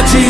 फुलाची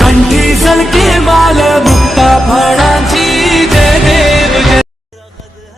कंठी सलके माल मुक्ता फळाची जय देव जय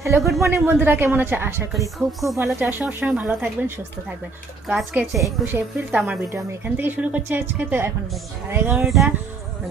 হ্যালো গুড মর্নিং বন্ধুরা কেমন আছে আশা করি খুব খুব ভালো আছে আর সবসময় ভালো থাকবেন সুস্থ থাকবেন তো আজকে হচ্ছে একুশে এপ্রিল তো আমার ভিডিও আমি এখান থেকে শুরু করছি আজকে তো এখন বাজে সাড়ে এগারোটা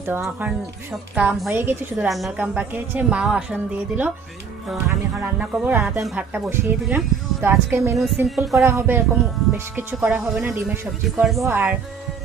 তো এখন সব কাম হয়ে গেছে শুধু রান্নার কাম বাকি আছে মাও আসন দিয়ে দিল তো আমি এখন রান্না করবো রান্নাতে আমি ভাতটা বসিয়ে দিলাম তো আজকে মেনু সিম্পল করা হবে এরকম বেশ কিছু করা হবে না ডিমের সবজি করব আর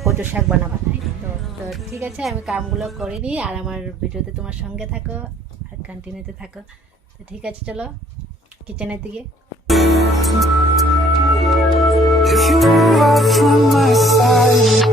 কচু শাক বানাবো তো তো ঠিক আছে আমি কামগুলো করে নিই আর আমার ভিডিওতে তোমার সঙ্গে থাকো আর কন্টিনিউতে থাকো তো ঠিক আছে চলো কিচেনের দিকে If you move out from my side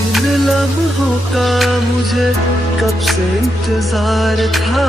इन लम्हों का मुझे कब से इंतजार था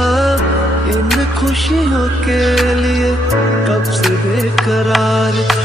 इन खुशियों के लिए कब से बेकरार था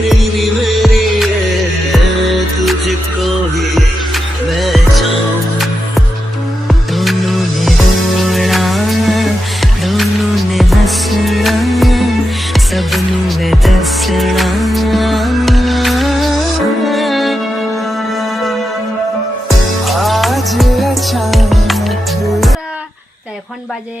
তো এখন বাজে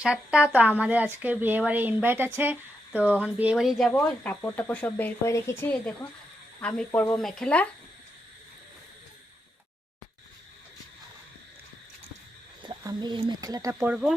সাতটা, তো আমাদের আজকে বিয়েবাড়ি ইনভাইট আছে। তো এখন বিয়েবাড়ি যাব, কাপড় টাপড় সব বের করে রেখেছি দেখো, আমি পরবো মেখেলা। আমি এই মেখেলাটা পরবো।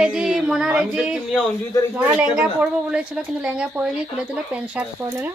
রেডি মনা রেডি মা লেহেঙ্গা পরবো বলেছিল কিন্তু লেহেঙ্গা পরেনি খুলে দিল প্যান্ট শার্ট পরলে না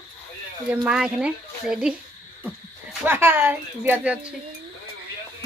যে মা এখানে রেডি। বিয়াতে যাচ্ছি।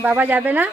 বাবা যাবে না?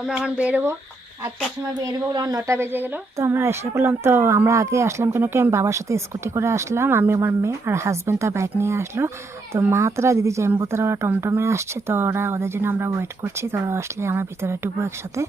আমরা এখন বেরোবো। আটটার সময় বেরোবো বলে আমার নটা বেজে গেলো। তো আমরা এসে পড়লাম তো আমরা আগে আসলাম কেন কি? আমি বাবার সাথে স্কুটি করে আসলাম। আমি আমার মেয়ে আর হাজব্যান্ড তার বাইক নিয়ে আসলো। তো মা তারা, দিদি জেম্বু তারা, ওরা টমটমে আসছে। তো ওরা, ওদের জন্য আমরা ওয়েট করছি। তো ওরা আসলে আমার ভিতরে ঢুকবো একসাথে।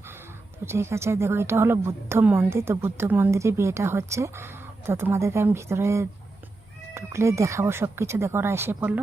তো ঠিক আছে, দেখো, এটা হলো বুদ্ধ মন্দির। তো বুদ্ধ মন্দিরে বিয়েটা হচ্ছে। তো তোমাদেরকে আমি ভিতরে ঢুকলে দেখাবো সব কিছু দেখো, ওরা এসে পড়ল।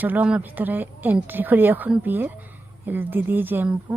চলো আমরা ভিতরে এন্ট্রি করি এখন বিয়ের। দিদি জেম্বু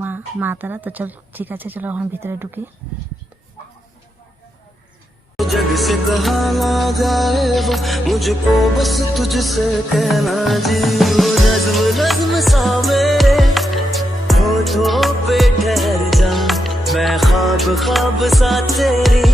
মা মা তারা তো চল ঠিক আছে চলো এখন ভিতরে ঢুকি जग से कहा ना जाए वो मुझको बस तुझसे कहना जी वो नज्म नज्म सा मेरे होठों पे ठहर जा मैं ख्वाब ख्वाब सा तेरी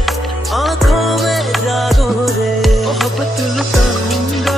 आंखों में जागो रे मोहब्बत लुटाऊंगा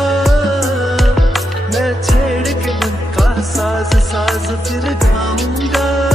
sazı sazı firdamda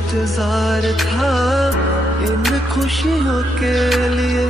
इंतज़ार था इन खुशियों के लिए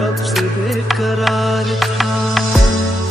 कब से बेकरार था।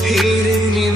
मेरी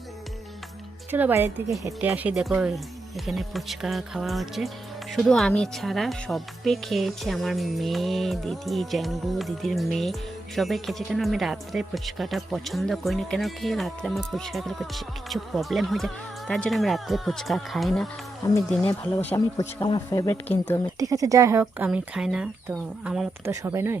দিকে হেঁটে আসি, দেখো এখানে ফুচকা খাওয়া হচ্ছে। শুধু আমি ছাড়া সবে খেয়েছে আমার মেয়ে, দিদি জ্যাঙ্গু দিদির মেয়ে, সবে খেয়েছে। কেন আমি রাত্রে ফুচকাটা পছন্দ করি না কেন কি রাত্রে আমার ফুচকা খেলে কিছু- কিছু প্রবলেম হয়ে যায়? তার জন্য আমি রাত্রে ফুচকা খাই না। আমি দিনে ভালোবাসি। আমি ফুচকা আমার ফেভারিট কিন্তু আমি। ঠিক আছে, যাই হোক, আমি খাই না। তো আমার মতো তো সবাই নয়।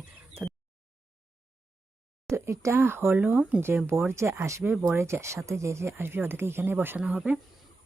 তো এটা হলো যে বর যে আসবে, বরের সাথে যে যে আসবে ওদেরকে এখানে বসানো হবে।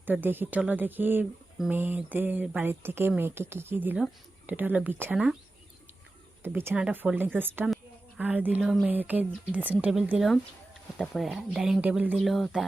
তো দেখি, চলো দেখি মেয়েদের বাড়ির থেকে মেয়েকে কি কি দিল। তো এটা হলো বিছানা। তো বিছানাটা ফোল্ডিং সিস্টেম আর দিল মেয়েকে ড্রেসিং টেবিল দিল, তারপরে ডাইনিং টেবিল দিল তা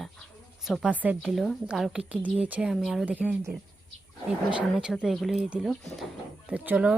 সোফা সেট দিল। আরও কী কী দিয়েছে আমি আরও দেখে যে এগুলো সামনে ছিল তো এগুলোই দিল। তো চলো,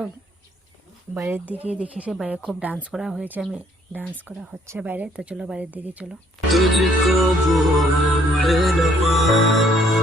বাইরের দিকে দেখেছে বাইরে খুব ডান্স করা হয়েছে। আমি ডান্স করা হচ্ছে বাইরে তো চলো বাইরের দিকে চলো तुझको भूल न पाऊं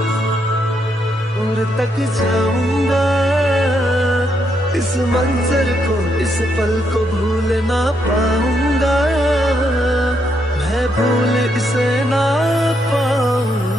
और तक जाऊंगा इस मंजर को इस पल को भूल ना पाऊंगा मैं भूल इसे ना पाऊंगा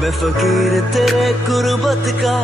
मैं फकीर तेरे गुरबत का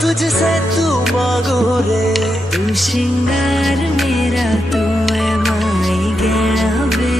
तुझसे तू मांगू रे। तू श्रृंगार मेरा तू है माई गया बे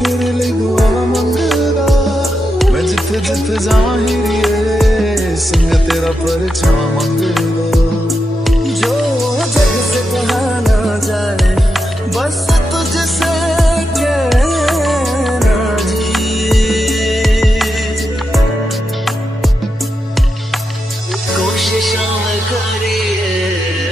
तेरे लिए दुआ मंगदा मैं जिथे जिथे ज़ाहिर है सिंह तेरा परिचय मंगदा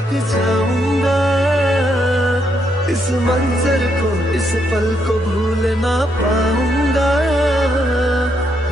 तक जाऊँगा। इस मंजर को इस पल को भूल ना पाऊँगा।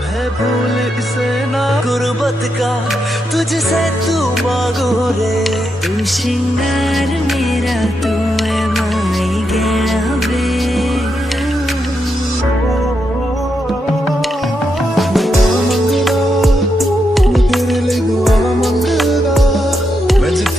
मैं भूल इसे ना। गुर्बत का तुझसे तू मांगू रे। तू श्रृंगार मेरा तू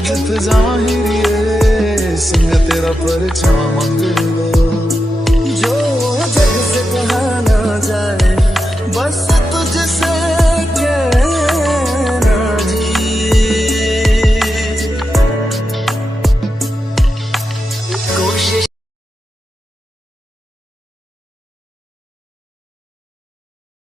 जित ज़ाहिर सिंह तेरा परिचय मंग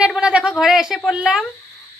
গুড বলে দেখো ঘরে এসে পড়লাম।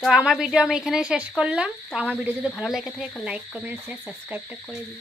তো আমার ভিডিও আমি এখানে শেষ করলাম। তো আমার ভিডিও যদি ভালো লেগে থাকে লাইক কমেন্ট শেয়ার সাবস্ক্রাইবটা করে দিই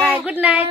বাই গুড নাইট